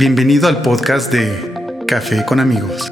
Bienvenido al podcast de Café con amigos.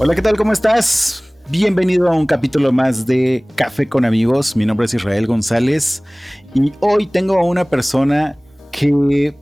Hola, ¿qué tal? ¿Cómo estás? Bienvenido a un capítulo más de Café con amigos. Mi nombre es Israel González y hoy tengo a una persona que,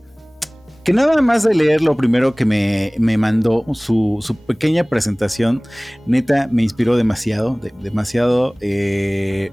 que nada más de leer lo primero que me, me mandó, su, su, pequeña presentación, neta, me inspiró demasiado, de, demasiado. Eh,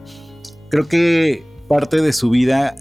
creo que parte de su vida,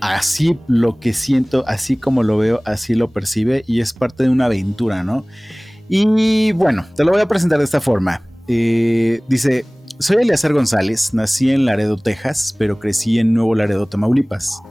así lo que siento, así como lo veo, así lo percibe y es parte de una aventura, ¿no? Y bueno, te lo voy a presentar de esta forma. Eh, dice, soy Eleazar González, nací en Laredo, Texas, pero crecí en Nuevo Laredo, Tamaulipas.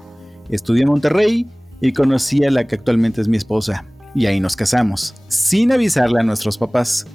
Estudié en Monterrey y conocí a la que actualmente es mi esposa, y ahí nos casamos, sin avisarle a nuestros papás.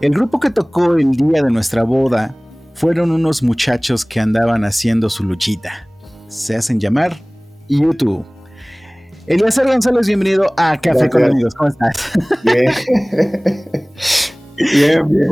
El grupo que tocó el día de nuestra boda fueron unos muchachos que andaban haciendo su luchita. Se hacen llamar YouTube. Eleazar González, bienvenido a Café con Amigos. ¿Cómo estás? Bien. Bien, bien.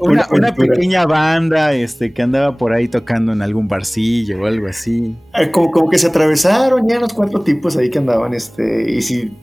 Una, una, pequeña banda este, que andaba por ahí tocando en algún barcillo o algo así. Como, como que se atravesaron ya los cuatro tipos ahí que andaban, este, y si,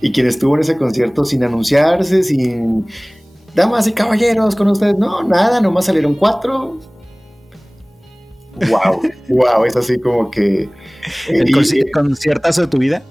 y quien estuvo en ese concierto sin anunciarse, sin damas y caballeros con ustedes, no, nada, nomás salieron cuatro. Wow, wow, es así como que. ¿El y, conciertazo de tu vida?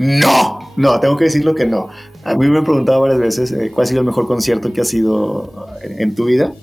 No, no, tengo que decirlo que no. A mí me han preguntado varias veces eh, cuál ha sido el mejor concierto que ha sido en, en tu vida.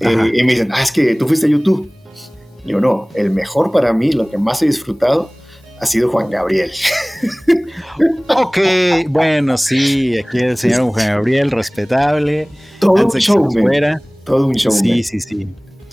Eh, y me dicen, ah, es que tú fuiste a YouTube. Le digo, no, el mejor para mí, lo que más he disfrutado, ha sido Juan Gabriel. ok, bueno, sí, aquí el señor Juan Gabriel, respetable. Todo un show, Todo un show. Sí, sí, sí.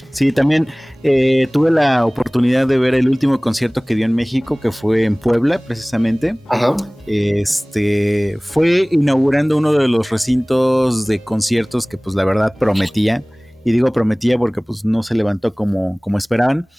Sí, también eh, tuve la oportunidad de ver el último concierto que dio en México, que fue en Puebla, precisamente. Ajá. Este fue inaugurando uno de los recintos de conciertos que, pues, la verdad prometía. Y digo prometía porque pues no se levantó como, como esperaban.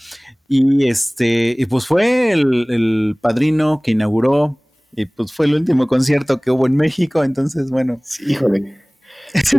Y este, y pues fue el, el padrino que inauguró. Y pues fue el último concierto que hubo en México. Entonces, bueno. Sí, híjole. Sí.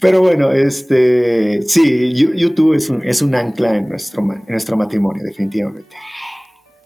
Pero bueno, este, sí, YouTube es un, es un ancla en nuestro, en nuestro matrimonio, definitivamente.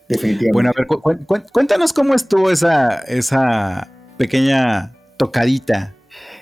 Definitivamente. Bueno, a ver, cu cu cuéntanos cómo estuvo esa, esa pequeña tocadita.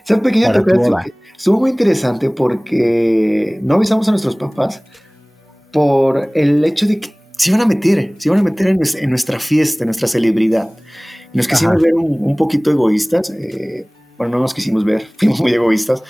Esa pequeña tocadita estuvo muy interesante porque no avisamos a nuestros papás por el hecho de que se iban a meter, se iban a meter en, nuestra, fiesta, en nuestra celebridad. Nos quisimos ver un, un, poquito egoístas. Eh, bueno, no nos quisimos ver, fuimos muy egoístas.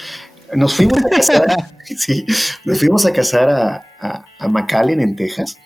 Nos fuimos a casar, sí, nos fuimos a casar a, a, a McAllen en Texas.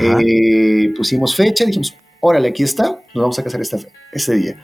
Eh, pusimos fecha, dijimos, órale, aquí está, nos vamos a casar esta, ese día.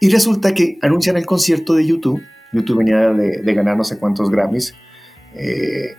Y resulta que anuncian el concierto de YouTube. YouTube venía de, de ganar no sé cuántos Grammys. Eh,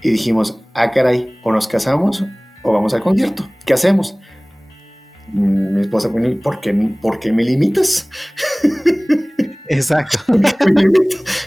y dijimos, ah, caray, o nos casamos o vamos al concierto. ¿Qué hacemos? Mi esposa, ¿por qué, ¿por qué me limitas? Exacto.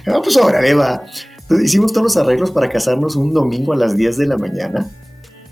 no, pues órale, va. Entonces, hicimos todos los arreglos para casarnos un domingo a las 10 de la mañana.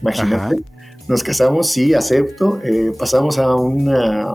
Imagínate. Ajá. Nos casamos, sí, acepto. Eh, pasamos a una,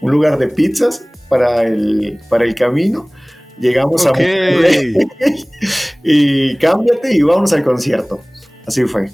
un lugar de pizzas para el, para el camino. Llegamos okay. a y cámbiate y vámonos al concierto. Así fue.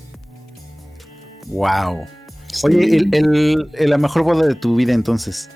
Wow. Sí. Oye, el, el, el, la mejor boda de tu vida entonces.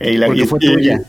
Y la, Porque fue tuya.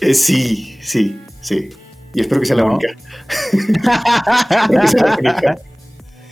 Eh, sí, sí, sí. Y espero que sea no. la única.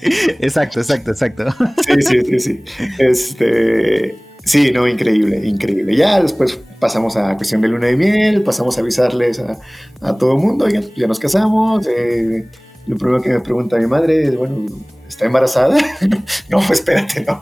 Exacto, exacto, exacto. Sí, sí, sí, sí. Este, sí, no, increíble, increíble. Ya después pasamos a cuestión de luna de miel, pasamos a avisarles a, a todo el mundo, ya, ya nos casamos. Eh, lo primero que me pregunta mi madre es, bueno, ¿está embarazada? no, pues espérate, no.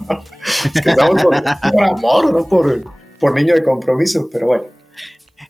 Es que estamos por, por amor, no por, por niño de compromiso, pero bueno.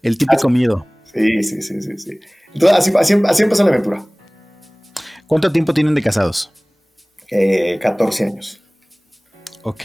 El típico así, miedo. Sí, sí, sí, sí, sí. Entonces, así, así, así, empezó la aventura. ¿Cuánto tiempo tienen de casados? Eh, 14 años. Ok.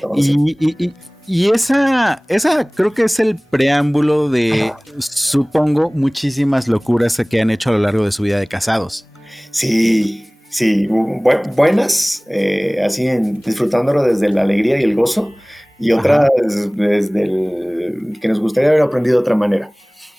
14. Y, y, y, esa, esa creo que es el preámbulo de, Ajá. supongo, muchísimas locuras que han hecho a lo largo de su vida de casados. Sí, Sí, buenas, eh, así en, disfrutándolo desde la alegría y el gozo, y otras desde el que nos gustaría haber aprendido de otra manera.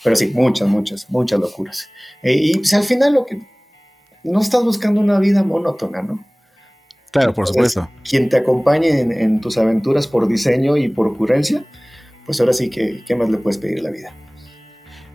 Pero sí, muchas, muchas, muchas locuras. Eh, y pues, al final lo que no estás buscando una vida monótona, ¿no? Claro, por supuesto. Quien te acompañe en, tus aventuras por diseño y por ocurrencia, pues ahora sí que, ¿qué más le puedes pedir a la vida?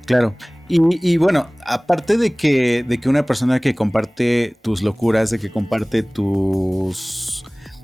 Claro. Y, bueno, aparte de que, de que una persona que comparte tus locuras, de que comparte tus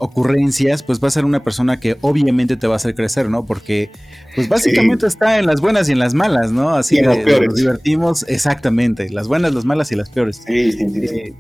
ocurrencias, pues va a ser una persona que obviamente te va a hacer crecer, ¿no? Porque, pues básicamente está en las buenas y en las malas, ¿no? Así que nos divertimos, exactamente, las buenas, las malas y las peores. Sí, sí, sí. Eh,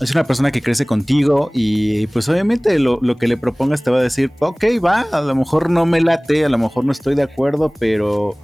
es una persona que crece contigo y pues obviamente lo, que le propongas te va a decir, ok, va, a lo mejor no me late, a lo mejor no estoy de acuerdo, pero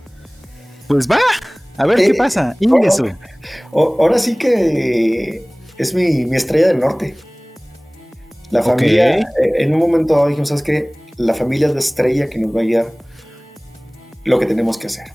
pues va, a ver qué eh, pasa. Ahora, sí que es mi, estrella del norte. La familia, eh, en un momento dijimos, ¿sabes qué? La familia es la estrella que nos va a guiar lo que tenemos que hacer.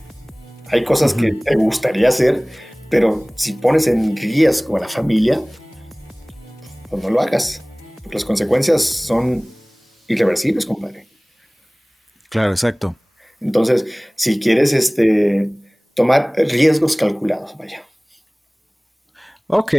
Hay cosas que te gustaría hacer, pero si pones en riesgo a la familia, pues no lo hagas. Porque las consecuencias son irreversibles, compadre. Claro, exacto. Entonces, si quieres este, tomar riesgos calculados, vaya. Ok,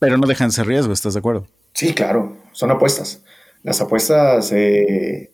pero no dejan ser riesgo, ¿estás de acuerdo? Sí, claro, son apuestas. Las apuestas, eh,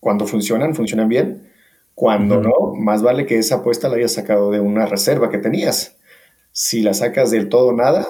cuando funcionan, funcionan bien. Cuando no, más vale que esa apuesta la hayas sacado de una reserva que tenías. Si la sacas del todo nada,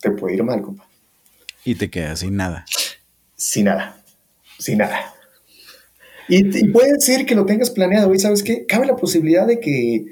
te puede ir mal, compa. Y te quedas sin nada. Sin nada. Sin nada. Y, puede ser que lo tengas planeado y sabes qué, cabe la posibilidad de que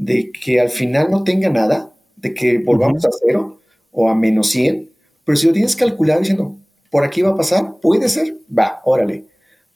de que al final no tenga nada, de que volvamos a cero o a menos 100, pero si lo tienes calculado diciendo, por aquí va a pasar, puede ser, va, órale.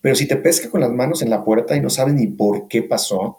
Pero si te pesca con las manos en la puerta y no sabes ni por qué pasó,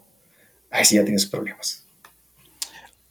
ahí sí ya tienes problemas.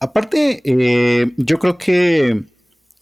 Aparte, eh, yo creo que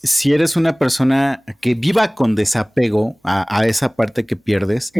si eres una persona que viva con desapego a, esa parte que pierdes,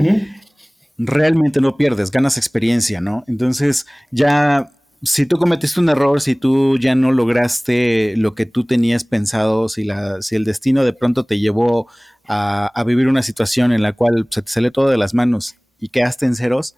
realmente no pierdes, ganas experiencia, ¿no? Entonces ya si tú cometiste un error, si tú ya no lograste lo que tú tenías pensado, si, la, si el destino de pronto te llevó a, vivir una situación en la cual se te sale todo de las manos y quedaste en ceros,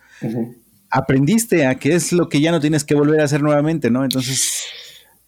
aprendiste a qué es lo que ya no tienes que volver a hacer nuevamente, ¿no? Entonces...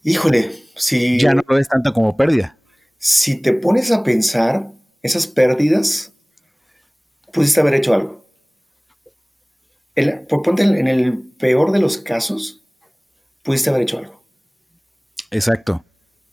Híjole, si... Ya no lo ves tanto como pérdida. Si te pones a pensar esas pérdidas, pudiste haber hecho algo. El, ponte en el peor de los casos, pudiste haber hecho algo. Exacto.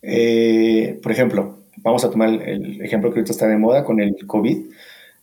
Eh, por ejemplo, vamos a tomar el ejemplo que ahorita está de moda con el COVID.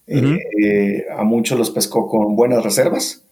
Eh, a muchos los pescó con buenas reservas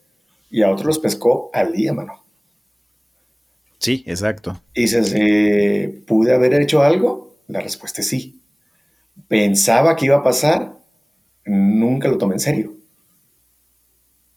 y a otros los pescó al día, mano. Sí, exacto. Y dices, eh, ¿pude haber hecho algo? La respuesta es sí. Pensaba que iba a pasar, nunca lo tomé en serio.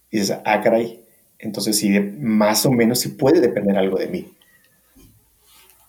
Y dices, ah, caray, entonces, sí, más o menos sí puede depender algo de mí.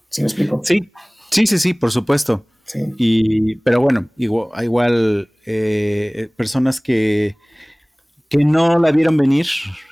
¿Sí me explico? Sí, sí, sí, sí, por supuesto. Sí. Y, pero bueno, igual, igual eh, personas que, que no la vieron venir,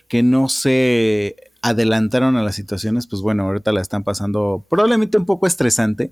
que no se adelantaron a las situaciones, pues bueno, ahorita la están pasando probablemente un poco estresante.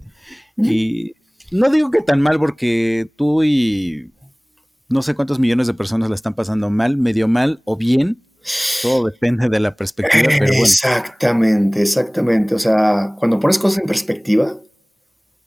Y no digo que tan mal, porque tú y no sé cuántos millones de personas la están pasando mal, medio mal o bien. Todo depende de la perspectiva, pero bueno. Exactamente, exactamente. O sea, cuando pones cosas en perspectiva,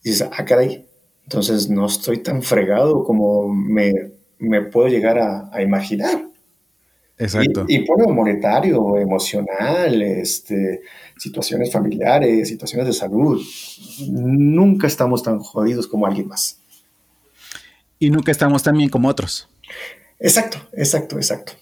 dices, ah, caray, entonces no estoy tan fregado como me, puedo llegar a, imaginar. Exacto. Y, por lo monetario, emocional, este, situaciones familiares, situaciones de salud, nunca estamos tan jodidos como alguien más. Y nunca estamos tan bien como otros. Exacto, exacto, exacto.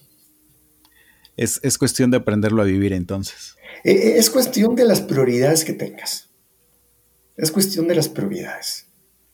Es, cuestión de aprenderlo a vivir entonces. E, e, es cuestión de las prioridades que tengas. Es cuestión de las prioridades.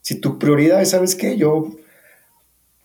Si tu prioridad es, ¿sabes qué? Yo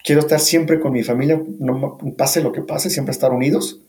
quiero estar siempre con mi familia, no pase lo que pase, siempre estar unidos,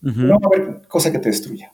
no va a haber cosa que te destruya.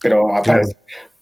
Pero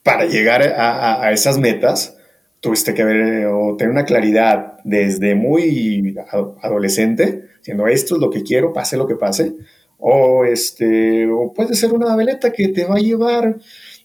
para, llegar a, esas metas, tuviste que ver o tener una claridad desde muy adolescente, diciendo esto es lo que quiero, pase lo que pase, o, este, o puede ser una veleta que te va a llevar,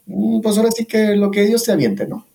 mm, pues ahora sí que lo que Dios te aviente, ¿no?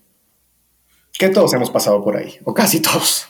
Que todos hemos pasado por ahí, o casi todos.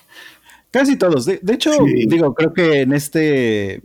Casi todos. De, hecho, digo, creo que en este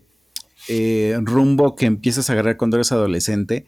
eh, rumbo que empiezas a agarrar cuando eres adolescente,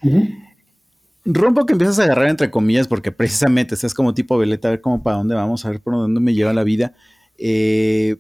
rumbo que empiezas a agarrar entre comillas, porque precisamente estás como tipo veleta, a ver cómo para dónde vamos, a ver por dónde me lleva la vida. Eh,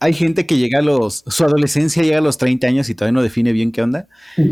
hay gente que llega a los, su adolescencia llega a los 30 años y todavía no define bien qué onda. pero,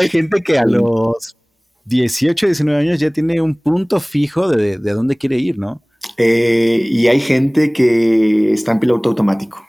hay gente, que a los 18, 19 años ya tiene un punto fijo de, de dónde quiere ir, ¿no? Eh, y hay gente que está en piloto automático.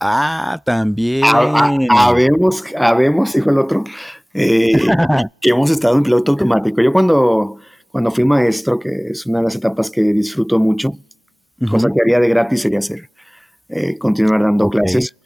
Ah, también. Habemos, habemos, dijo el otro, eh, que hemos estado en piloto automático. Yo cuando, cuando fui maestro, que es una de las etapas que disfruto mucho, cosa que haría de gratis sería hacer, eh, continuar dando clases.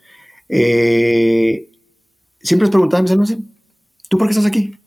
siempre les preguntaba a mis alumnos, ¿tú por qué estás aquí?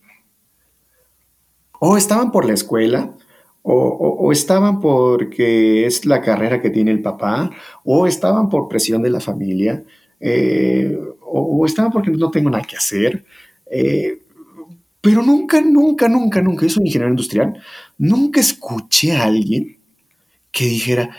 O estaban por la escuela, o, estaban porque es la carrera que tiene el papá, o estaban por presión de la familia, eh, o, estaban porque no tengo nada que hacer. Eh, pero nunca, nunca, nunca, nunca, yo soy ingeniero industrial, nunca escuché a alguien que dijera,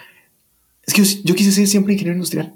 es que yo, quise ser siempre ingeniero industrial,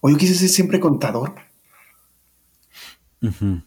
o yo quise ser siempre contador.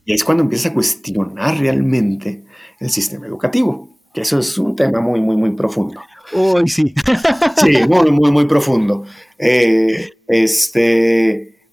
Y es cuando empiezas a cuestionar realmente el sistema educativo que eso es un tema muy, muy, muy profundo. Uy, sí. sí, muy, muy, muy profundo. Eh, este,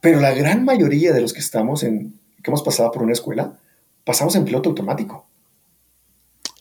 pero la gran mayoría de los que estamos en, que hemos pasado por una escuela, pasamos en piloto automático.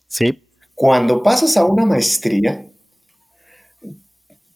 Sí. Cuando pasas a una maestría,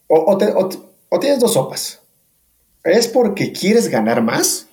o, o tienes dos sopas. Es porque quieres ganar más,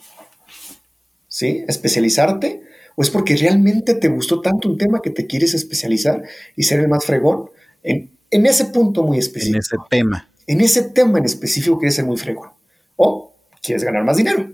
¿sí? Especializarte, ¿O es porque realmente te gustó tanto un tema que te quieres especializar y ser el más fregón en, ese punto muy específico? En ese tema. En ese tema en específico quieres ser muy fregón. O quieres ganar más dinero.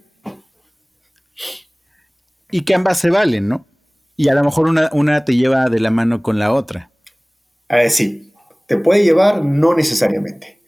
Y que ambas se valen, ¿no? Y a lo mejor una, te lleva de la mano con la otra. Eh, sí, te puede llevar, no necesariamente.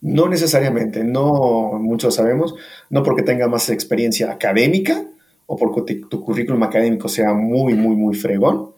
No necesariamente, no, muchos sabemos, no porque tenga más experiencia académica, o porque tu currículum académico sea muy, muy, muy fregón,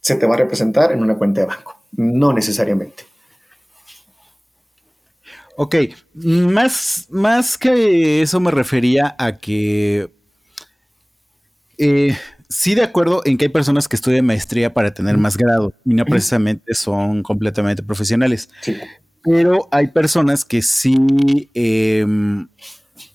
se te va a representar en una cuenta de banco. No necesariamente. Ok, más, más que eso me refería a que eh, sí de acuerdo en que hay personas que estudian maestría para tener más grado y no precisamente son completamente profesionales. Pero hay personas que sí em,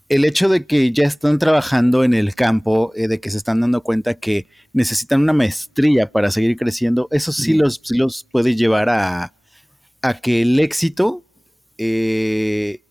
el hecho de que ya están trabajando en el campo, eh, de que se están dando cuenta que necesitan una maestría para seguir creciendo, eso sí los, los puede llevar a, que el éxito eh,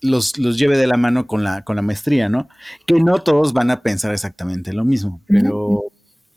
los, lleve de la mano con la, con la maestría, ¿no? Que no todos van a pensar exactamente lo mismo, pero,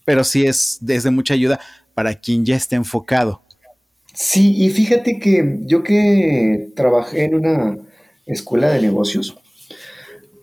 pero sí es desde mucha ayuda para quien ya esté enfocado. Sí, y fíjate que yo que trabajé en una escuela de negocios,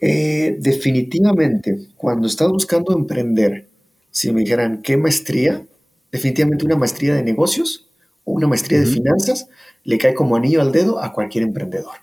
eh, definitivamente, cuando estás buscando emprender, si me dijeran qué maestría, definitivamente una maestría de negocios o una maestría de finanzas le cae como anillo al dedo a cualquier emprendedor.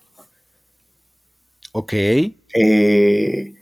Ok. Eh,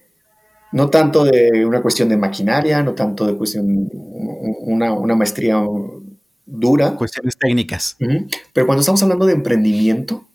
no tanto de una cuestión de maquinaria, no tanto de cuestión, una, maestría dura. Cuestiones técnicas. Pero cuando estamos hablando de emprendimiento,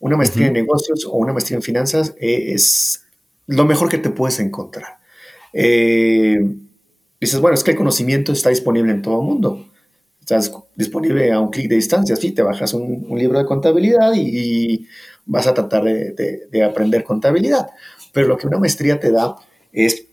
una maestría en negocios o una maestría en finanzas eh, es lo mejor que te puedes encontrar. Eh, dices, bueno, es que el conocimiento está disponible en todo el mundo. Estás disponible a un clic de distancia. Sí, te bajas un, libro de contabilidad y, vas a tratar de, aprender contabilidad. Pero lo que una maestría te da es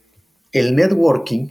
el networking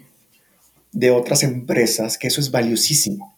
de otras empresas, que eso es valiosísimo.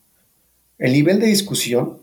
El nivel de discusión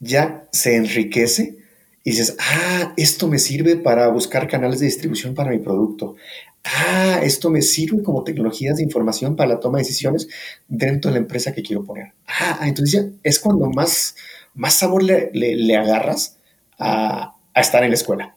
ya se enriquece y dices, ah, esto me sirve para buscar canales de distribución para mi producto. Ah, esto me sirve como tecnologías de información para la toma de decisiones dentro de la empresa que quiero poner. Ah, entonces ya es cuando más, más sabor le, le, agarras a, a, estar en la escuela.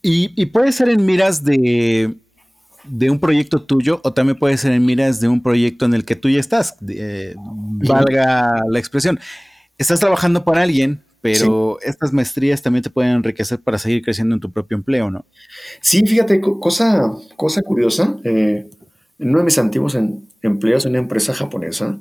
Y, y, puede ser en miras de, de, un proyecto tuyo o también puede ser en miras de un proyecto en el que tú ya estás, eh, valga la expresión estás trabajando para alguien, pero estas maestrías también te pueden enriquecer para seguir creciendo en tu propio empleo, ¿no? Sí, fíjate, cosa, cosa curiosa, eh, en uno de mis antiguos empleos en una empresa japonesa,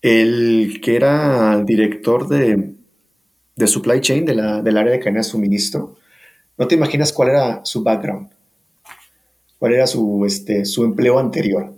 el que era director de, supply chain de la, del área de cadena de suministro, no te imaginas cuál era su background, cuál era su, este, su empleo anterior.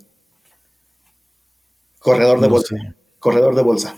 Corredor de bolsa. Corredor de bolsa.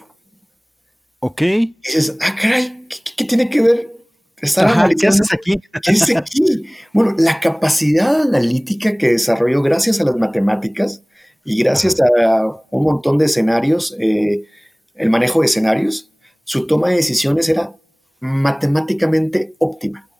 Ok. Y dices, ah, caray, ¿qué, tiene que ver estar analizando? aquí? ¿Qué es aquí? bueno, la capacidad analítica que desarrolló gracias a las matemáticas y gracias a un montón de escenarios, eh, el manejo de escenarios, su toma de decisiones era matemáticamente óptima.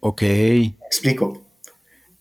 Ok. explico.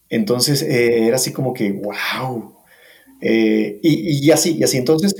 Entonces eh, era así como que, wow. Eh, y, así, y así. Entonces,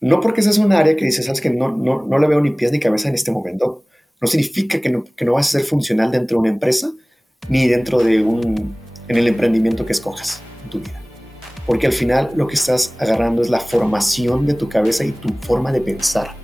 no porque esa es un área que dices, sabes que no, no, no le veo ni pies ni cabeza en este momento, no significa que no, que no vas a ser funcional dentro de una empresa ni dentro de un, en el emprendimiento que escojas en tu vida. Porque al final lo que estás agarrando es la formación de tu cabeza y tu forma de pensar.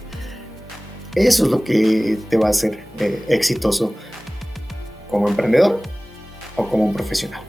Eso es lo que te va a hacer eh, exitoso como emprendedor o como un profesional.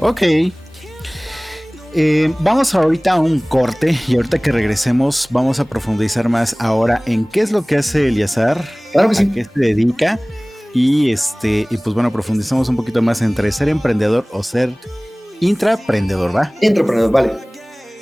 Ok. Eh, vamos ahorita a un corte y ahorita que regresemos vamos a profundizar más ahora en qué es lo que hace Eliazar, claro que a qué se dedica y este y pues bueno profundizamos un poquito más entre ser emprendedor o ser intraprendedor, ¿va? Intraprendedor, vale.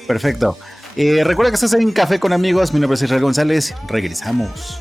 Perfecto. Eh, recuerda que estás en Café con Amigos. Mi nombre es Israel González. Regresamos.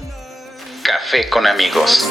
Café con Amigos.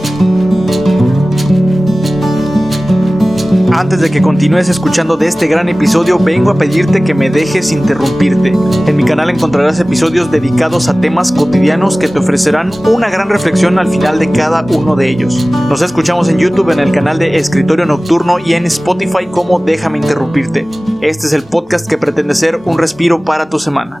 Antes de que continúes escuchando de este gran episodio, vengo a pedirte que me dejes interrumpirte. En mi canal encontrarás episodios dedicados a temas cotidianos que te ofrecerán una gran reflexión al final de cada uno de ellos. Nos escuchamos en YouTube en el canal de Escritorio Nocturno y en Spotify como Déjame interrumpirte. Este es el podcast que pretende ser un respiro para tu semana.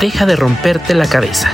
Deja de romperte la cabeza.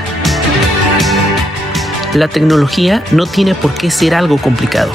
La tecnología no tiene por qué ser algo complicado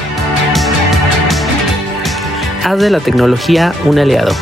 haz de la tecnología un aliado.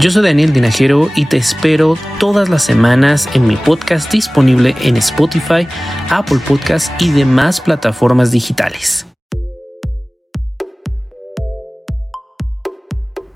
Yo soy Daniel Dinajero y te espero todas las semanas en mi podcast disponible en Spotify, Apple Podcasts y demás plataformas digitales.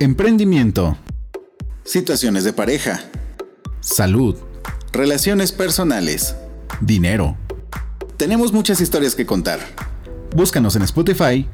Emprendimiento. Situaciones de pareja. Salud. Relaciones personales. Dinero. Tenemos muchas historias que contar. Búscanos en Spotify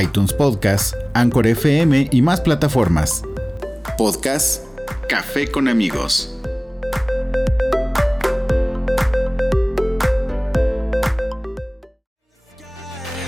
iTunes Podcast, Anchor FM y más plataformas. Podcast Café con amigos.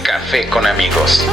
Café con amigos.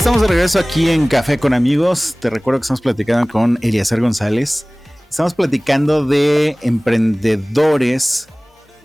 Estamos de regreso aquí en Café con Amigos. Te recuerdo que estamos platicando con Eliezer González. Estamos platicando de emprendedores,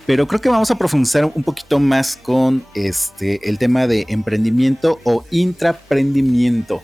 pero creo que vamos a profundizar un poquito más con este el tema de emprendimiento o intraprendimiento.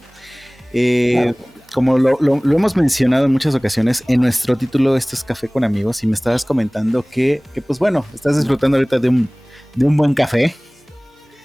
Eh, como lo, hemos mencionado en muchas ocasiones, en nuestro título esto es Café con Amigos y me estabas comentando que, que pues bueno, estás disfrutando ahorita de un, de un buen café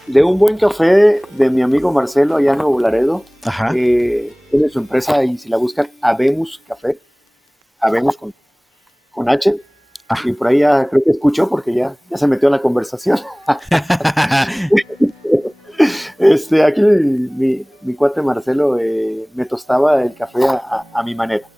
de un buen café de mi amigo Marcelo allá en Nuevo Laredo. tiene su empresa y si la buscan, Habemos Café. Habemos con, con H. Y por ahí ya creo que escuchó porque ya, ya se metió en la conversación. este, aquí mi, mi, cuate Marcelo eh, me tostaba el café a, mi manera.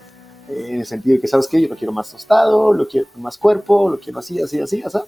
en el sentido de que, ¿sabes qué? Yo lo quiero más tostado, lo quiero con más cuerpo, lo quiero así, así, así, así.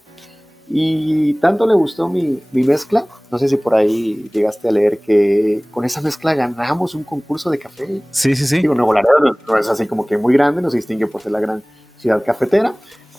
Y tanto le gustó mi, mezcla, no sé si por ahí llegaste a leer que con esa mezcla ganamos un concurso de café. Sí, sí, sí. Digo, Nuevo Laredo no, es así como que muy grande, no se distingue por ser la gran ciudad cafetera,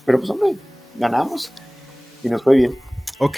pero pues hombre, ganamos y nos fue bien. Ok,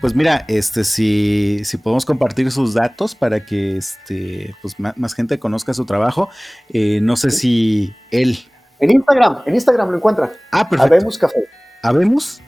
pues mira, este, si, si podemos compartir sus datos para que este, pues más, gente conozca su trabajo, eh, no sé si él. En Instagram, en Instagram lo encuentra. Ah, perfecto. Habemos Café. ¿Habemos?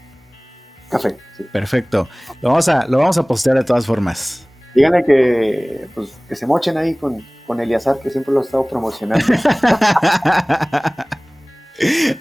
Café. Perfecto. Lo vamos, a, lo vamos a postear de todas formas. Díganle que, pues, que se mochen ahí con, con Eliazar, que siempre lo ha estado promocionando.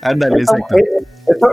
Ándale, exacto.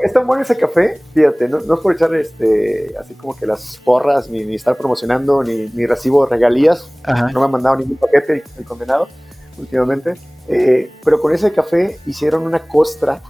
Es tan bueno ese café, fíjate, no, es por echar este, así como que las porras, ni, estar promocionando, ni, ni recibo regalías. No me han mandado ningún paquete el condenado últimamente. Eh, pero con ese café hicieron una costra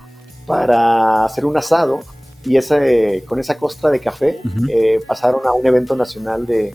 para hacer un asado y ese, con esa costra de café eh, pasaron a un evento nacional de,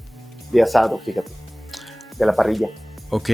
de asado, fíjate, de la parrilla. Ok.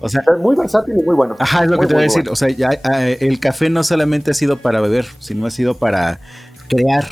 O sea, muy versátil y muy bueno. Ajá, es lo que te voy a decir. O sea, ya, eh, el café no solamente ha sido para beber, sino ha sido para crear.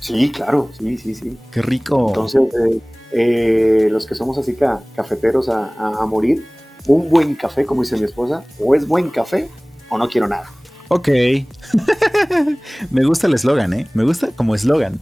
Sí, claro, sí, sí, sí. Qué rico. Entonces, eh, eh, los que somos así cafeteros a, a, morir, un buen café, como dice mi esposa, o es buen café o no quiero nada. Ok. Me gusta el eslogan, ¿eh? Me gusta como eslogan.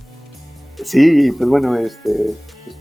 Sí, pues bueno, este,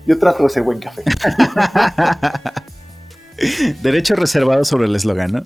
yo trato de ser buen café. Derecho reservado sobre el eslogan, ¿no?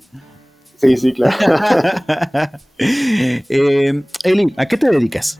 Sí, sí, claro. eh, Eli, ¿a qué te dedicas?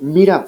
Mira,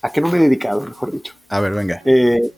¿a qué no me he dedicado, mejor dicho? A ver, venga. Eh,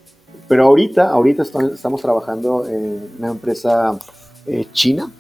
pero ahorita, ahorita estamos trabajando en una empresa eh, china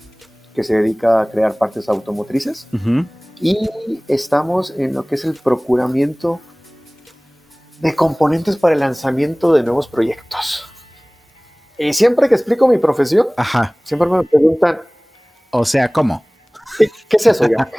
que se dedica a crear partes automotrices y estamos en lo que es el procuramiento de componentes para el lanzamiento de nuevos proyectos. Y siempre que explico mi profesión, siempre me preguntan. O sea, ¿cómo? ¿Qué, es eso ya?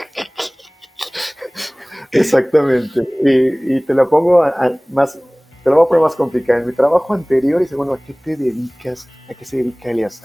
Exactamente. Y, te lo pongo más, te lo voy a poner más complicado. En mi trabajo anterior, dice, bueno, ¿a qué te dedicas? ¿A qué se dedica Elias?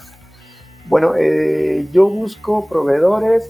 Bueno, eh, yo busco proveedores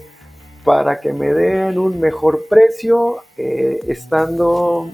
para que me den un mejor precio, eh, estando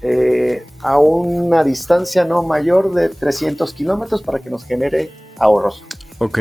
eh, a una distancia no mayor de 300 kilómetros para que nos genere ahorros. Ok.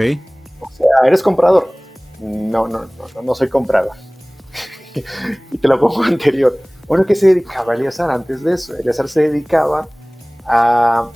O sea, ¿eres comprador? No, no, no, no soy comprador. y te lo pongo anterior. Bueno, ¿qué se dedicaba Eliazar antes de eso? Eliazar se dedicaba a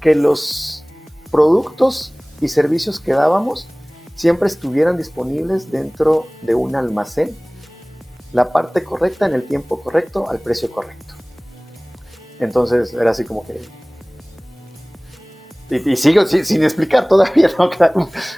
que los productos y servicios que dábamos siempre estuvieran disponibles dentro de un almacén la parte correcta en el tiempo correcto al precio correcto. Entonces era así como que... Y, sigo sin, explicar todavía, ¿no?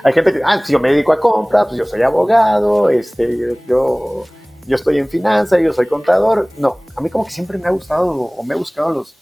Hay gente que, ah, si yo me dedico a compra, pues yo soy abogado, este, yo, yo estoy en finanzas, yo soy contador. No, a mí como que siempre me ha gustado o me he buscado los,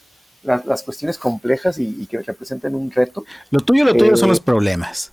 las, cuestiones complejas y, que representen un reto. Lo tuyo, lo tuyo son eh, los problemas.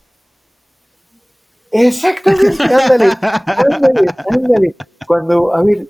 Exactamente, ándale, ándale, ándale. Cuando, a ver,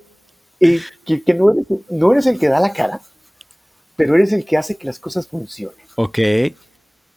eh, que, no, eres, no eres el que da la cara, pero eres el que hace que las cosas funcionen. Ok.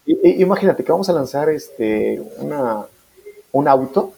imagínate que vamos a lanzar este, una, un auto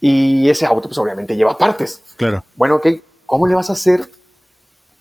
y ese auto pues obviamente lleva partes. Claro. Bueno, ok, ¿cómo le vas a hacer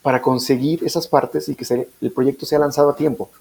para conseguir esas partes y que el proyecto sea lanzado a tiempo?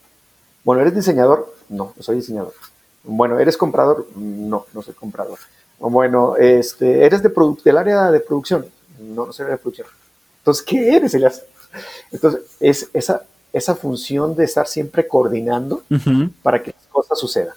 Bueno, ¿eres diseñador? No, no soy diseñador. Bueno, ¿eres comprador? No, no soy comprador. Bueno, este, ¿eres de del área de producción? No, no soy de producción. Entonces, ¿qué eres, Elias? Entonces, es esa, esa función de estar siempre coordinando para que las cosas sucedan.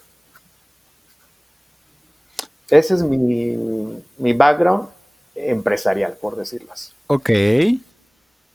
Ese es mi, mi background empresarial, por decirlas. Ok.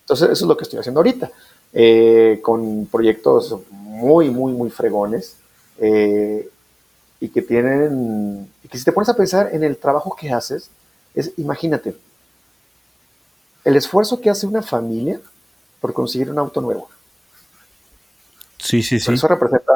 Entonces, eso es lo que estoy haciendo ahorita, eh, con proyectos muy, muy, muy fregones. Eh, y que tienen, y que si te pones a pensar en el trabajo que haces, es, imagínate, el esfuerzo que hace una familia por conseguir un auto nuevo. Sí, sí, sí. Eso representa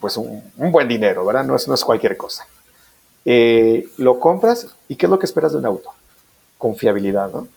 pues un, buen dinero, ¿verdad? No es, no es cualquier cosa. Eh, lo compras y ¿qué es lo que esperas de un auto? Confiabilidad, ¿no?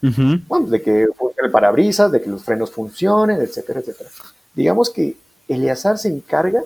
bueno, de que funcione el parabrisas, de que los frenos funcionen, etcétera, etcétera. Digamos que Eleazar se encarga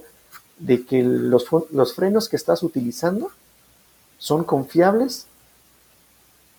de que los, los frenos que estás utilizando son confiables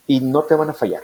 y no te van a fallar.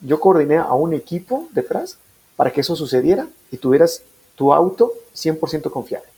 Yo coordiné a un equipo detrás para que eso sucediera y tuvieras tu auto 100% confiable.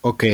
Ok.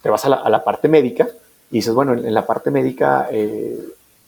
Te vas a la, parte médica y dices, bueno, en, la parte médica eh,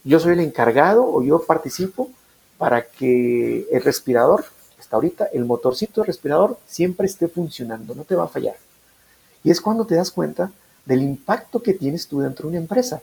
yo soy el encargado o yo participo para que el respirador hasta ahorita el motorcito de respirador siempre esté funcionando, no te va a fallar. Y es cuando te das cuenta del impacto que tienes tú dentro de una empresa.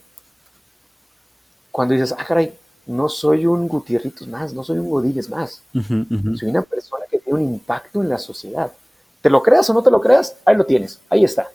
Cuando dices, ah, caray, no soy un Gutierritos más, no soy un Godínez más. Soy una persona que tiene un impacto en la sociedad. ¿Te lo creas o no te lo creas? Ahí lo tienes, ahí está.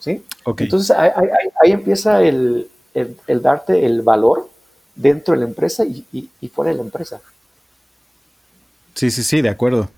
¿Sí? Entonces ahí, empieza el, darte el valor dentro de la empresa y, fuera de la empresa. Sí, sí, sí, de acuerdo.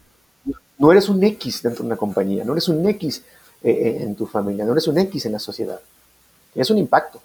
No eres un X dentro de una compañía, no eres un X eh, eh, en tu familia, no eres un X en la sociedad. Es un impacto.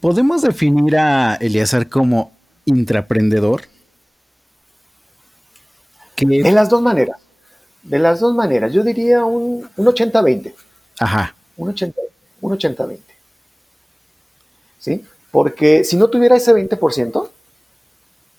¿Podemos definir a Eliazar como intraprendedor? En las dos maneras. De las dos maneras. Yo diría un, 80-20. Ajá. Un 80-20. ¿Sí? Porque si no tuviera ese 20%,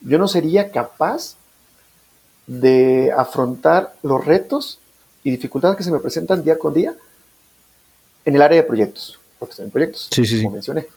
yo no sería capaz de afrontar los retos y dificultades que se me presentan día con día en el área de proyectos. Porque estoy en proyectos, como mencioné.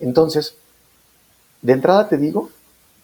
Entonces, de entrada te digo,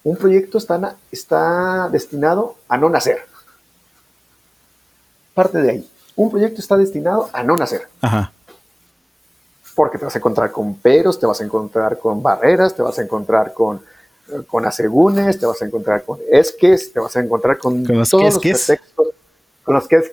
un proyecto está, está destinado a no nacer. Parte de ahí. Un proyecto está destinado a no nacer. Ajá. Porque te vas a encontrar con peros, te vas a encontrar con barreras, te vas a encontrar con, con asegúnes, te vas a encontrar con esques, te vas a encontrar con, todos los pretextos. Con los que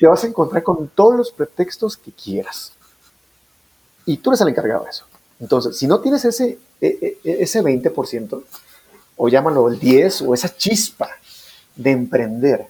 te vas a encontrar con todos los pretextos que quieras. Y tú eres el encargado de eso. Entonces, si no tienes ese, e, e, ese 20%, o llámalo el 10, o esa chispa de emprender,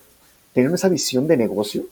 tener esa visión de negocio,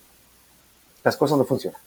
las cosas no funcionan.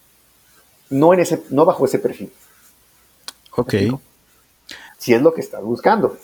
No, en ese, no bajo ese perfil. Ok. Si es lo que estás buscando.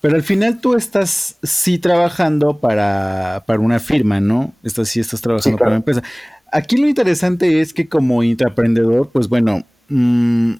Pero al final tú estás sí trabajando para, una firma, ¿no? Estás, sí estás trabajando para una empresa. Aquí lo interesante es que como intraprendedor, pues bueno, Mm,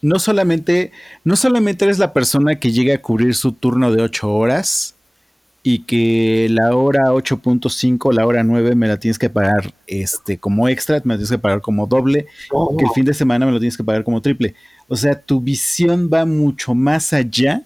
no solamente, no solamente eres la persona que llega a cubrir su turno de 8 horas y que la hora 8.5, la hora 9 me la tienes que pagar este, como extra, me la tienes que pagar como doble, que el fin de semana me lo tienes que pagar como triple. O sea, tu visión va mucho más allá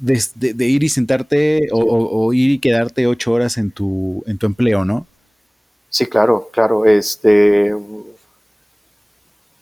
de, ir y sentarte o, ir y quedarte 8 horas en tu, en tu empleo, ¿no? Sí, claro, claro. Este,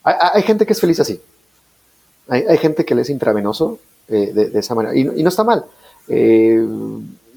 hay, gente que es feliz así. Hay, gente que le es intravenoso eh, de, esa manera. Y, no está mal. Eh,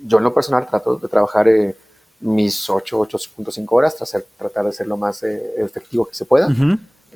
yo en lo personal trato de trabajar eh, mis 8, 8.5 horas, tratar de ser lo más efectivo que se pueda.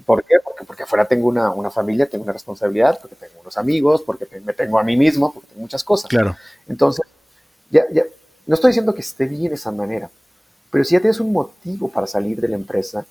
¿Por qué? Porque, porque afuera tengo una, una, familia, tengo una responsabilidad, porque tengo unos amigos, porque me tengo a mí mismo, porque tengo muchas cosas. Claro. Entonces, ya, ya, no estoy diciendo que esté bien esa manera, pero si ya tienes un motivo para salir de la empresa,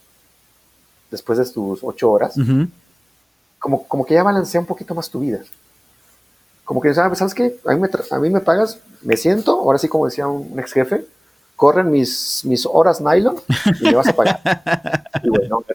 después de tus ocho horas, como, como que ya balancea un poquito más tu vida. Como que, ¿sabes qué? A mí me, a mí me pagas, me siento, ahora sí como decía un, ex jefe, corren mis, mis horas nylon y me vas a pagar.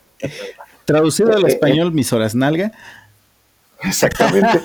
Traducido al eh, eh, español, mis horas nalga. Exactamente.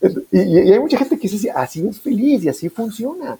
y, hay mucha gente que dice, así es feliz y así funciona.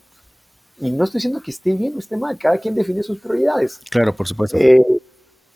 Y no estoy diciendo que esté bien o esté mal, cada quien define sus prioridades. Claro, por supuesto. Eh,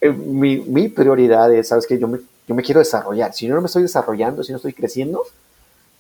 eh, mi, mi, prioridad es, ¿sabes que Yo me, yo me quiero desarrollar. Si yo no me estoy desarrollando, si no estoy creciendo,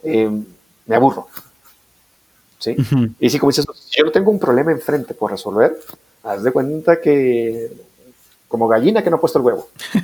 em, me aburro. ¿Sí? Y si, como dices, si yo no tengo un problema enfrente por resolver, haz de cuenta que como gallina que no ha puesto el huevo.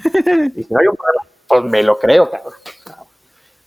y si no hay un problema, pues me lo creo, cabrón.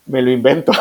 Me lo invento.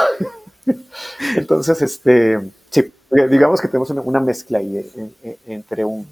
Entonces, este, sí, digamos que tenemos una, mezcla ahí entre un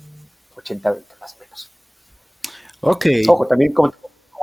80-20 más o menos. Ok. Ojo, también como,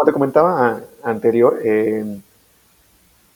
te comentaba anterior, eh,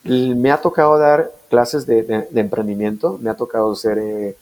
me ha tocado dar clases de, emprendimiento, me ha tocado ser eh,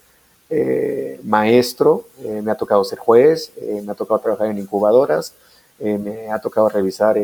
eh, maestro, me ha tocado ser juez, me ha tocado trabajar en incubadoras, me ha tocado revisar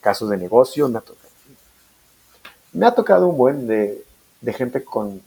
casos de negocio, me ha, tocado, me ha tocado un buen de, gente con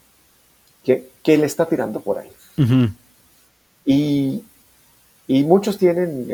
que, le está tirando por ahí. Y y muchos tienen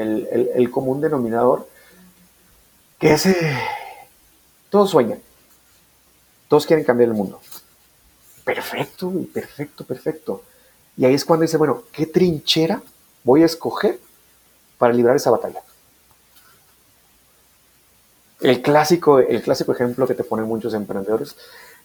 el, común denominador que es, todos sueñan, todos quieren cambiar el mundo. Perfecto, perfecto, perfecto. Y ahí es cuando dice, bueno, ¿qué trinchera voy a escoger para librar esa batalla? El clásico, el clásico ejemplo que te ponen muchos emprendedores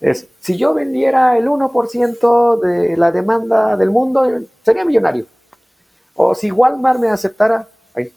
es, si yo vendiera el 1% de la demanda del mundo, sería millonario. O si Walmart me aceptara, ay,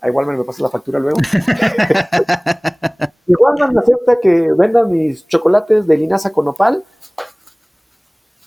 a Walmart me pasa la factura luego. si Walmart me acepta que venda mis chocolates de linaza con opal,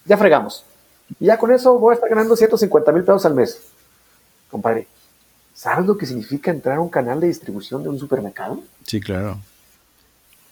ya fregamos. Y ya con eso voy a estar ganando 150 mil pesos al mes. compadre, ¿sabes lo que significa entrar a un canal de distribución de un supermercado? Sí, claro.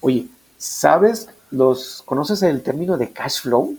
Oye, ¿sabes los, conoces el término de cash flow?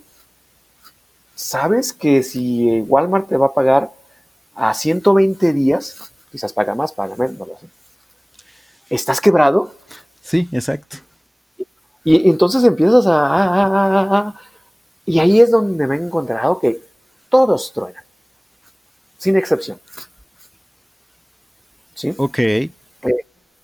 ¿Sabes que si Walmart te va a pagar a 120 días, quizás paga más, paga menos, no lo sé. ¿Estás quebrado? Sí, exacto. Y, entonces empiezas a, Y ahí es donde me he encontrado que todos truenan, sin excepción. ¿Sí? Ok. Eh,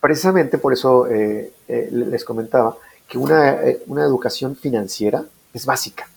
precisamente por eso eh, eh, les comentaba que una, una, educación financiera es básica.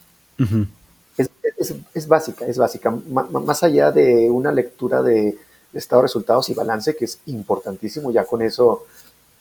es, básica, es básica. más allá de una lectura de, estado de resultados y balance, que es importantísimo, ya con eso,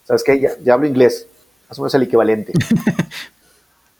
¿sabes qué? Ya, hablo inglés, más o menos el equivalente.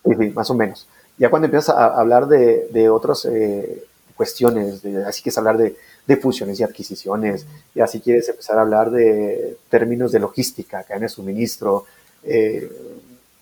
más o menos. Ya cuando empiezas a hablar de, de otras eh, cuestiones, de, así que es hablar de, de, fusiones y adquisiciones, y así quieres empezar a hablar de términos de logística, cadena de suministro, eh,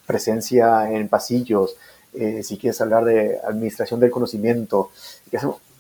presencia en pasillos, eh, si quieres hablar de administración del conocimiento,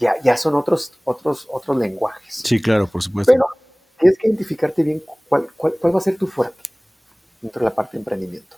ya, ya son otros, otros, otros lenguajes. Sí, claro, por supuesto. Pero tienes que identificarte bien cuál, cuál, cuál va a ser tu fuerte dentro de la parte de emprendimiento.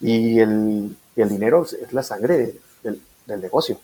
Y el, el dinero es la sangre del, del, negocio.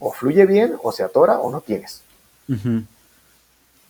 O fluye bien, o se atora, o no tienes.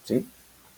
¿Sí?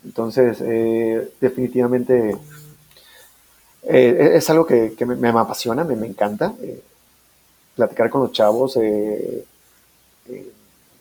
Entonces, eh, definitivamente eh, es algo que, que me, me, apasiona, me, me encanta. Eh, platicar con los chavos,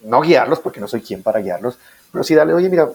no guiarlos, porque no soy quien para guiarlos, pero sí darle, oye, mira,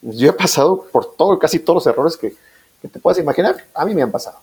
yo he pasado por todo, casi todos los errores que, te puedas imaginar, a mí me han pasado.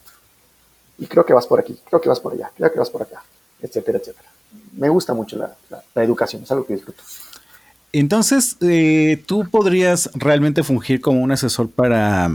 Y creo que vas por aquí, creo que vas por allá, creo que vas por acá, etcétera, etcétera. Me gusta mucho la, educación, es algo que disfruto. Entonces, eh, tú podrías realmente fungir como un asesor para,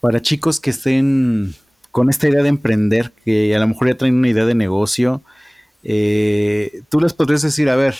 para chicos que estén con esta idea de emprender, que a lo mejor ya traen una idea de negocio, eh, tú les podrías decir, a ver,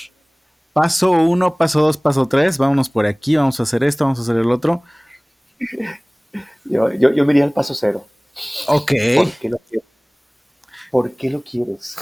paso uno, paso dos, paso tres, vámonos por aquí, vamos a hacer esto, vamos a hacer el otro. Yo, yo, me iría al paso cero. Ok. ¿Por qué lo quieres? ¿Por qué lo quieres?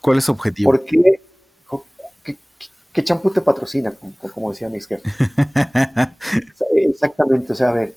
¿Cuál es su objetivo? ¿Por qué? ¿Qué, champú te patrocina? Como, decía mi ex jefe. Exactamente, o sea, a ver,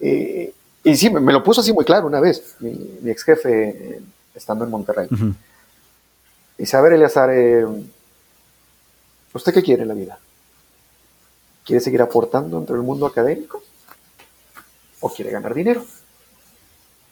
eh, y sí, me, lo puso así muy claro una vez, mi, ex jefe, eh, estando en Monterrey. Y saber, Eleazar, eh, ¿usted qué quiere en la vida? ¿Quiere seguir aportando entre el mundo académico? ¿O quiere ganar dinero?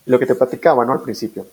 Lo que te platicaba, ¿no? Al principio.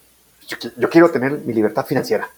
Yo, quiero tener mi libertad financiera.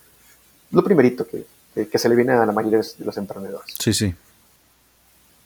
Lo primerito que, que, se le viene a la mayoría de los emprendedores. Sí, sí.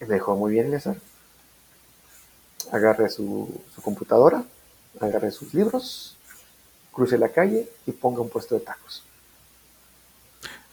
Y me dijo, muy bien, Eleazar agarre su, computadora, agarre sus libros, cruce la calle y ponga un puesto de tacos.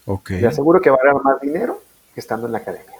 Okay. Le aseguro que va a ganar más dinero que estando en la academia.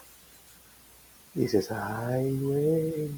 dices, ay, güey,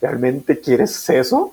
¿realmente quieres eso?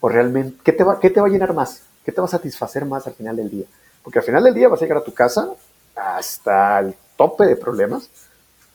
¿O realmente, qué te, va, qué te va a llenar más? ¿Qué te va a satisfacer más al final del día? Porque al final del día vas a llegar a tu casa hasta el tope de problemas,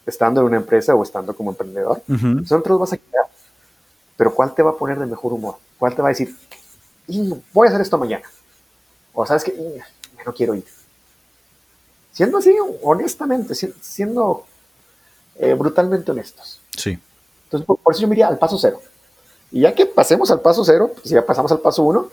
estando en una empresa o estando como emprendedor. Uh Son vas a quedar pero ¿cuál te va a poner de mejor humor? ¿Cuál te va a decir, voy a hacer esto mañana? O sabes que no quiero ir. Siendo así, honestamente, siendo eh, brutalmente honestos. Sí. Entonces, por, eso yo me iría al paso cero. Y ya que pasemos al paso cero, si ya pasamos al paso uno,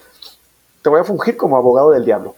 te voy a fungir como abogado del diablo.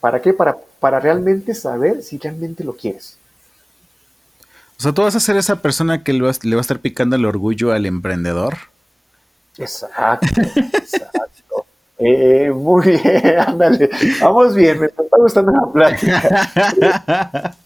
¿Para qué? Para, para realmente saber si realmente lo quieres. O sea, tú vas a ser esa persona que le va, a estar picando el orgullo al emprendedor. Exacto, exacto. Eh, muy bien, ándale. Vamos bien, me está gustando la plática.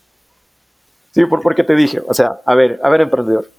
Sí, por, porque te dije, o sea, a ver, a ver, emprendedor,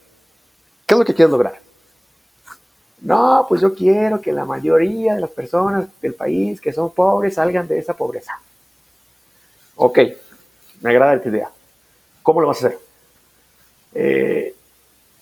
¿qué es lo que quieres lograr? No, pues yo quiero que la mayoría de las personas del país que son pobres salgan de esa pobreza. Ok, me agrada tu idea. ¿Cómo lo vas a hacer? Eh,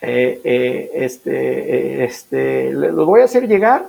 eh, eh, este, este, los voy a hacer llegar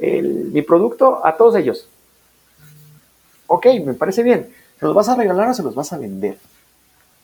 mi producto a todos ellos. Ok, me parece bien. ¿Se los vas a regalar o se los vas a vender?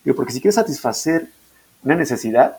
Digo, porque si quieres satisfacer una necesidad,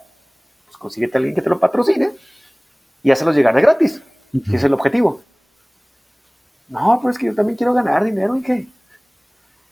pues consíguete a alguien que te lo patrocine y hácelos llegar de gratis, que es el objetivo. No, pero es que yo también quiero ganar dinero y qué.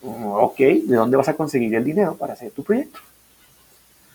Ok, ¿de dónde vas a conseguir el dinero para hacer tu proyecto?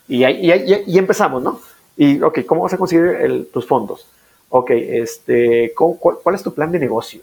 Y, y, empezamos, ¿no? Y, ok, ¿cómo vas a conseguir tus fondos? Ok, este, cuál, es tu plan de negocio?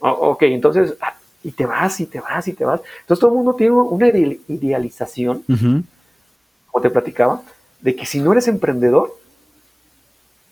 ok, entonces, ah, y te vas, y te vas, y te vas. Entonces todo el mundo tiene una idealización, como te platicaba, de que si no eres emprendedor,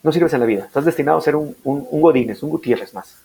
no sirves en la vida. Estás destinado a ser un, un, un Godínez, un Gutiérrez más.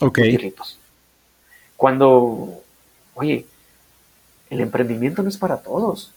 Ok. Cuando, oye, el emprendimiento no es para todos.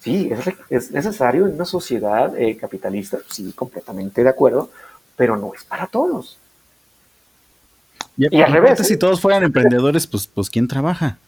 Sí, es, necesario en una sociedad eh, capitalista, sí, completamente de acuerdo, pero no es para todos. Y, al revés. Si todos fueran emprendedores, pues, pues ¿quién trabaja?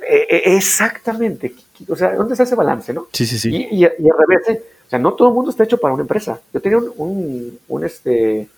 Eh, eh, exactamente. O sea, ¿dónde está ese balance, no? Sí, sí, sí. Y, al revés, o sea, no todo el mundo está hecho para una empresa. Yo tenía un, este,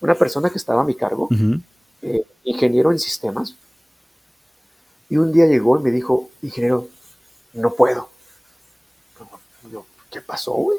una persona que estaba a mi cargo, ingeniero en sistemas, y un día llegó y me dijo, ingeniero, no puedo. ¿qué pasó, güey?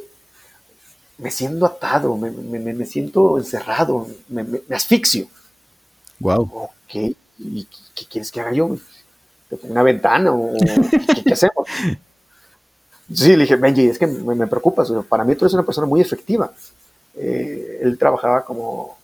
Me siento atado, me, siento encerrado, me, asfixio. Wow. Ok, ¿y qué quieres que haga yo? ¿Una ventana o qué, hacemos? Sí, le dije, Benji, es que me, preocupas. Para mí tú eres una persona muy efectiva. Eh, él trabajaba como,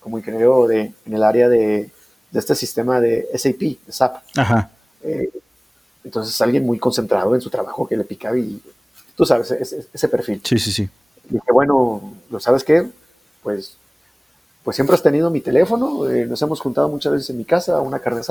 como ingeniero de, en el área de, de este sistema de SAP, de SAP. Ajá. Eh, entonces, alguien muy concentrado en su trabajo que le picaba y tú sabes, ese, perfil. Sí, sí, sí. Dije, bueno, ¿lo sabes qué? Pues, pues siempre has tenido mi teléfono, eh, nos hemos juntado muchas veces en mi casa a una carne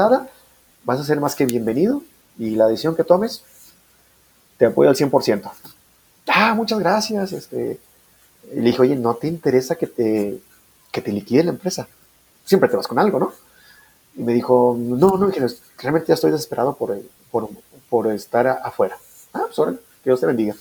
vas a ser más que bienvenido y la decisión que tomes, te apoyo al 100%. Ah, muchas gracias. Este, y le dije, oye, ¿no te interesa que te, que te liquide la empresa? Siempre te vas con algo, ¿no? Y me dijo, no, no, realmente ya estoy desesperado por, por, estar afuera. Ah, pues que Dios te bendiga.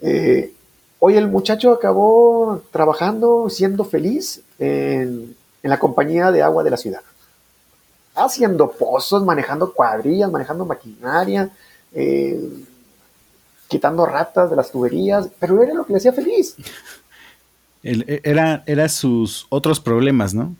Eh, hoy el muchacho acabó trabajando, siendo feliz en, la compañía de agua de la ciudad. Haciendo pozos, manejando cuadrillas, manejando maquinaria, eh, quitando ratas de las tuberías, pero era lo que le hacía feliz. era, era sus otros problemas, ¿no?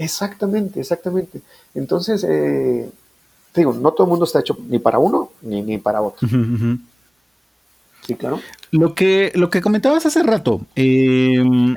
Exactamente, exactamente. Entonces, eh, digo, no todo el mundo está hecho ni para uno ni, ni para otro. Sí, claro. Lo que, lo que comentabas hace rato, em,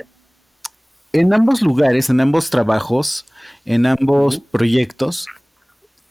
en ambos lugares, en ambos trabajos, en ambos proyectos,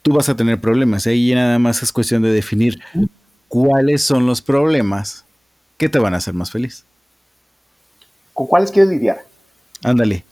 tú vas a tener problemas. Ahí nada más es cuestión de definir cuáles son los problemas que te van a hacer más feliz. ¿Con cuáles quieres lidiar? Ándale.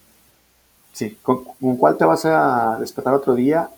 Sí, ¿Con, cuál te vas a despertar otro día?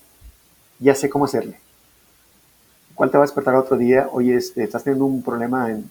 Ya sé cómo hacerle. ¿Cuál te va a despertar otro día? Oye, este, estás teniendo un problema en,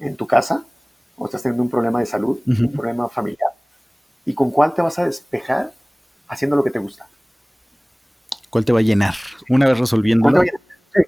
en, tu casa o estás teniendo un problema de salud, un problema familiar. ¿Y con cuál te vas a despejar haciendo lo que te gusta? ¿Cuál te va a llenar? Una vez resolviéndolo. Sí,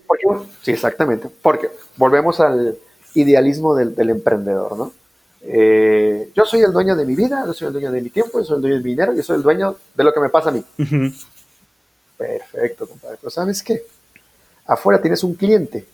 sí, exactamente. Porque volvemos al idealismo del, del emprendedor, ¿no? Eh, yo soy el dueño de mi vida, yo soy el dueño de mi tiempo, yo soy el dueño de mi dinero, yo soy el dueño de lo que me pasa a mí. Perfecto, compadre. Pero ¿sabes qué? Afuera tienes un cliente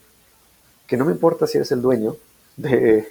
que no me importa si eres el dueño de,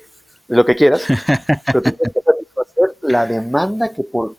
lo que quieras, pero tienes que satisfacer la demanda que por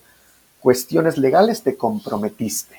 cuestiones legales te comprometiste.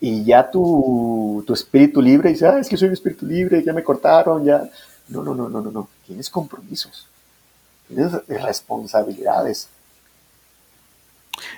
Y ya tu, tu espíritu libre dice, ah, es que soy un espíritu libre, ya me cortaron, ya. No, no, no, no, no, no. Tienes compromisos tienes responsabilidades.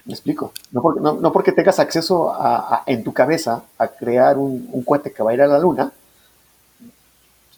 ¿Me explico? No porque, no, porque tengas acceso a, en tu cabeza a crear un, un, cohete que va a ir a la luna,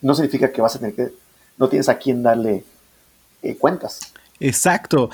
no significa que vas a tener que, no tienes a quién darle eh, cuentas. Exacto.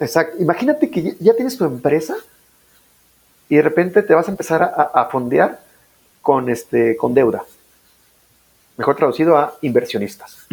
Exacto. Imagínate que ya tienes tu empresa y de repente te vas a empezar a, fondear con, este, con deuda. Mejor traducido a inversionistas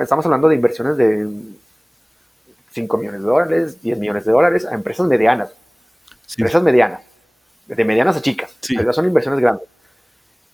estamos, hablando de inversiones de 5 millones de dólares, 10 millones de dólares a empresas medianas. Empresas medianas, de medianas a chicas. Son inversiones grandes.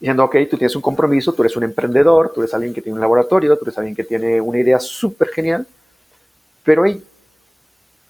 Diciendo, ok, tú tienes un compromiso, tú eres un emprendedor, tú eres alguien que tiene un laboratorio, tú eres alguien que tiene una idea súper genial, pero hey,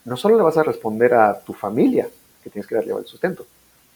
no solo le vas a responder a tu familia, que tienes que darle el sustento,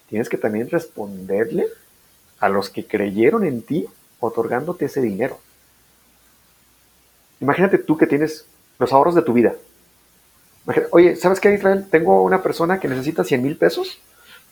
tienes que también responderle a los que creyeron en ti otorgándote ese dinero. Imagínate tú que tienes los ahorros de tu vida. Oye, ¿sabes qué, Israel? Tengo una persona que necesita 100 mil pesos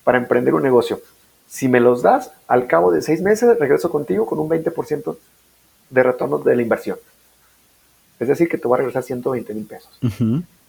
para emprender un negocio. Si me los das, al cabo de seis meses regreso contigo con un 20% de retorno de la inversión. Es decir, que te voy a regresar 120 mil pesos.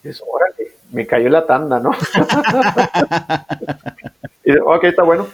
Y eso, órale, me cayó la tanda, ¿no? y ok, está bueno.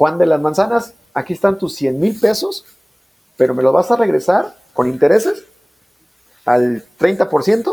Juan de las Manzanas, aquí están tus 100 mil pesos, pero me los vas a regresar con intereses al 30%,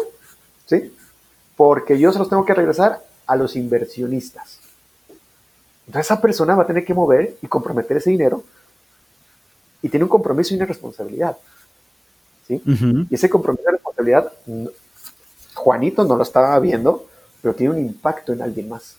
¿sí? Porque yo se los tengo que regresar a los inversionistas. Entonces esa persona va a tener que mover y comprometer ese dinero y tiene un compromiso y una responsabilidad. ¿sí? Y ese compromiso y responsabilidad, Juanito no lo estaba viendo, pero tiene un impacto en alguien más.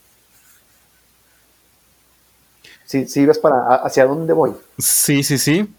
¿Sí, sí ves para hacia dónde voy? Sí, sí, sí.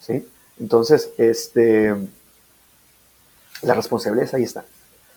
¿Sí? Entonces, este, la responsabilidad ahí está.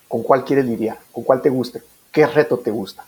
¿Con cuál quieres lidiar? ¿Con cuál te gusta? ¿Qué reto te gusta?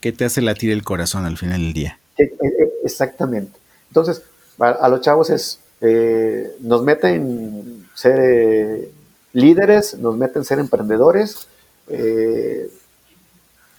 ¿Qué te hace latir el corazón al final del día? E, e, exactamente. Entonces, a, los chavos es, eh, nos meten ser eh, líderes, nos meten ser emprendedores, eh,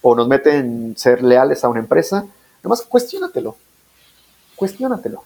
o nos meten ser leales a una empresa. Nomás cuestiónatelo. Cuestiónatelo.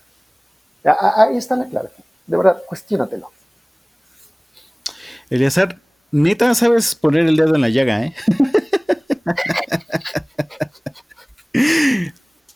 Ahí está la clave. De verdad, cuestiónatelo. Eleazar, neta sabes poner el dedo en la llaga, ¿eh?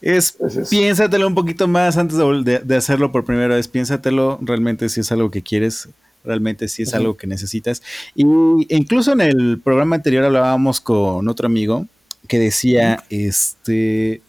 es, piénsatelo un poquito más antes de, hacerlo por primera vez. Piénsatelo realmente si es algo que quieres, realmente si es algo que necesitas. Y incluso en el programa anterior hablábamos con otro amigo que decía, este,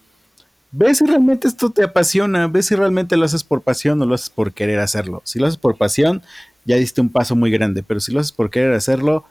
ve si realmente esto te apasiona, ve si realmente lo haces por pasión o lo haces por querer hacerlo. Si lo haces por pasión, ya diste un paso muy grande, pero si lo haces por querer hacerlo,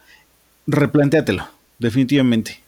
replantéatelo, definitivamente.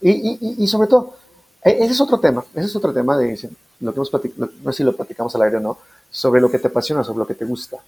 Y, sobre todo, e, ese es otro tema, ese es otro tema de lo que hemos platicado, no sé si lo platicamos al aire o no, sobre lo que te apasiona, sobre lo que te gusta.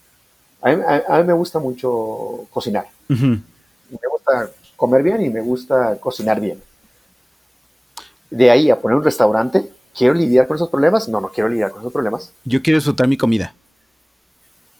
A mí, me gusta mucho cocinar. Me gusta comer bien y me gusta cocinar bien. De ahí a poner un restaurante, ¿quiero lidiar con esos problemas? No, no quiero lidiar con esos problemas. Yo quiero disfrutar mi comida.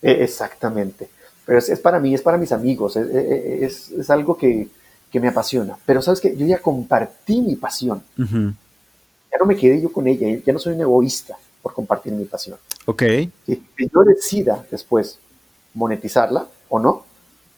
E, exactamente. Pero es, para mí, es para mis amigos, es, es algo que, que, me apasiona. Pero sabes que yo ya compartí mi pasión. Ya no me quedé yo con ella, ya no soy un egoísta por compartir mi pasión. Ok. Si yo decida después monetizarla o no,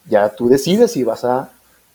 ya tú decides si vas a,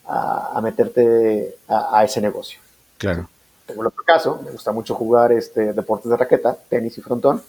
a, meterte a, ese negocio. Claro. Tengo el otro caso, me gusta mucho jugar este, deportes de raqueta, tenis y frontón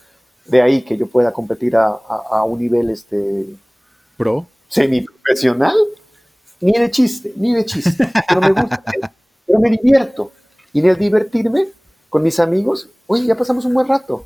de ahí que yo pueda competir a, un nivel este pro semiprofesional ni de chiste ni de chiste pero me gusta pero me divierto. Y en el divertirme con mis amigos oye ya pasamos un buen rato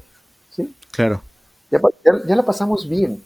sí claro. Ya, ya, la pasamos bien.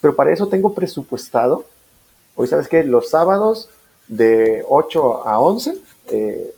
Pero para eso tengo presupuestado hoy sabes que los sábados de 8 a 11 eh,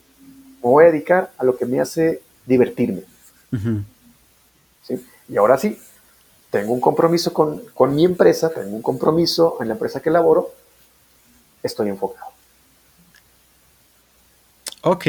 me voy a dedicar a lo que me hace divertirme. ¿sí? Y ahora sí, tengo un compromiso con, mi empresa, tengo un compromiso en la empresa que laboro, estoy enfocado. Ok.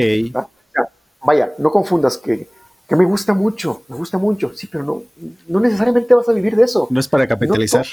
Vaya, no confundas que, me gusta mucho, me gusta mucho, sí, pero no, no necesariamente vas a vivir de eso. No es para capitalizar.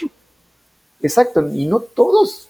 Exacto, y no todos.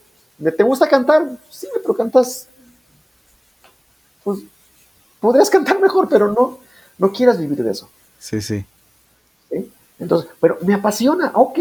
¿Te gusta cantar? Sí, pero cantas. Pues podrías cantar mejor, pero no, no quieras vivir de eso. Sí, sí. Entonces, pero me apasiona, ok,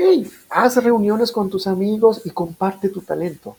haz reuniones con tus amigos y comparte tu talento,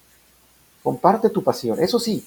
comparte tu pasión, eso sí,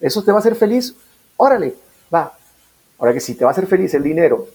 eso te va a hacer feliz, órale, va. Ahora que si te va a hacer feliz el dinero,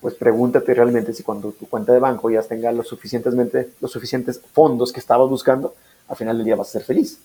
pues pregúntate realmente si cuando tu cuenta de banco ya tenga los, suficientemente, los suficientes fondos que estabas buscando, al final del día vas a ser feliz.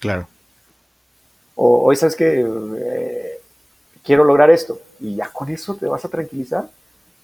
Claro. O hoy sabes que eh, quiero lograr esto y ya con eso te vas a tranquilizar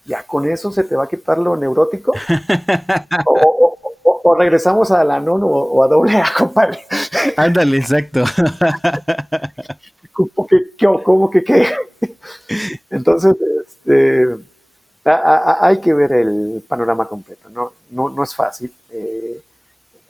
ya con eso se te va a quitar lo neurótico. o, regresamos a la non o, a doble A, compadre. Ándale, exacto. ¿Cómo que, ¿Cómo que qué? Entonces, este, hay que ver el panorama completo. No, no, es fácil, eh,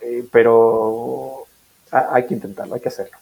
eh, pero hay que intentarlo, hay que hacerlo.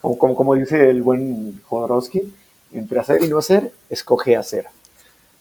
Como, como, como dice el buen Jodorowsky, entre hacer y no hacer, escoge hacer.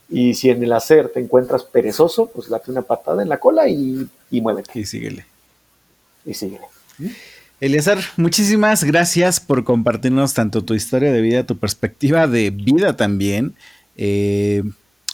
Y si en el hacer te encuentras perezoso, pues date una patada en la cola y, y muévete. Y síguele. Y síguele. Eliezer, muchísimas gracias por compartirnos tanto tu historia de vida, tu perspectiva de vida también. Eh,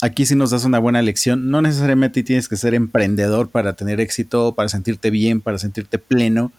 aquí sí nos das una buena lección. No necesariamente tienes que ser emprendedor para tener éxito, para sentirte bien, para sentirte pleno.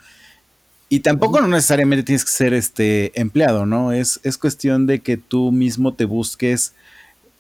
Y tampoco no necesariamente tienes que ser este empleado, ¿no? Es, es cuestión de que tú mismo te busques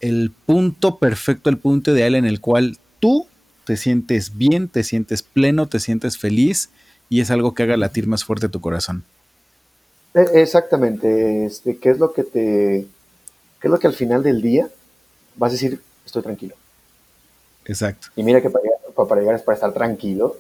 el punto perfecto, el punto ideal en el cual tú te sientes bien, te sientes pleno, te sientes feliz y es algo que haga latir más fuerte tu corazón. E, exactamente, este, ¿qué es lo que te, qué es lo que al final del día vas a decir, estoy tranquilo? Exacto. Y mira que para llegar, para, llegar para estar tranquilo,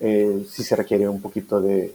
eh, sí se requiere un poquito de,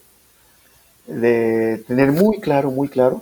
de tener muy claro, muy claro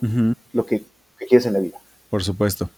lo que, quieres en la vida. Por supuesto.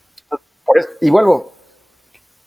Y vuelvo,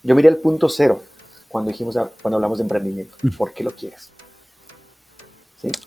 yo miré el punto cero cuando dijimos, cuando hablamos de emprendimiento. ¿Por qué lo quieres?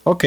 Ok.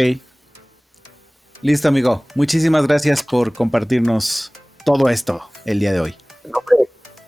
Listo, amigo. Muchísimas gracias por compartirnos todo esto el día de hoy.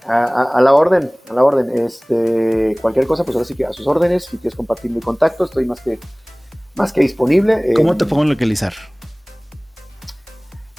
a, la orden, a la orden. Este, cualquier cosa, pues ahora sí que a sus órdenes. Si quieres compartir mi contacto, estoy más que, más que disponible. ¿Cómo te pueden localizar?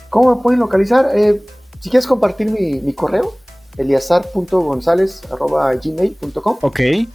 ¿Cómo me pueden localizar? Eh, si quieres compartir mi, mi correo, eliazar.gonzález.gmail.com. Ok. Eh,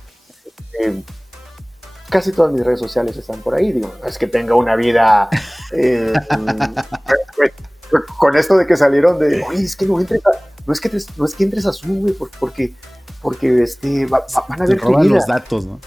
casi todas mis redes sociales están por ahí. Digo, es que tenga una vida eh, con esto de que salieron de, oye, es que no entres a, no es que, no es que entres a su, güey, porque, porque este, van a ver los datos, ¿no?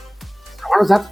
Roban los datos.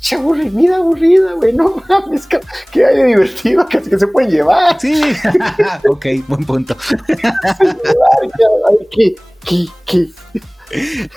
Pinche aburrida, aburrida, güey, no mames, que, hay de divertido, que, que se pueden llevar. Sí, ok, buen punto. ¿Qué, qué, qué?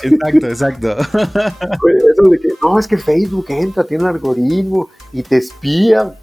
Exacto, exacto. Eso de que, no, es que Facebook entra, tiene un algoritmo y te espía.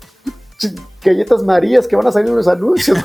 Galletas Marías que van a salir en los anuncios.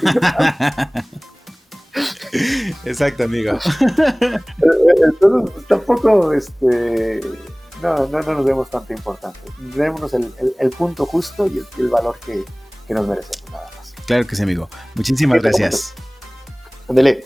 Exacto, amigo. Entonces, tampoco, este, no, no, no nos demos tanta importancia. Démonos el, el, punto justo y el, valor que, que, nos merecemos, nada más. Claro que sí, amigo. Muchísimas gracias. Ándele.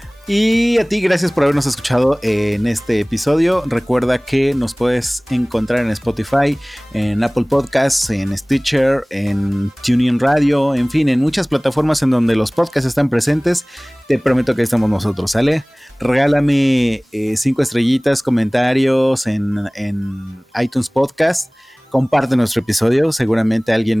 Y a ti, gracias por habernos escuchado en este episodio. Recuerda que nos puedes encontrar en Spotify, en Apple Podcasts, en Stitcher, en TuneIn Radio, en fin, en muchas plataformas en donde los podcasts están presentes. Te prometo que estamos nosotros, ¿sale? Regálame eh, cinco estrellitas, comentarios en, en iTunes Podcast comparte nuestro episodio. Seguramente a alguien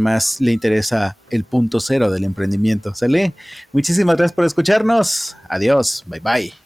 más le interesa el punto cero del emprendimiento. ¿Sale? Muchísimas gracias por escucharnos. Adiós. Bye bye.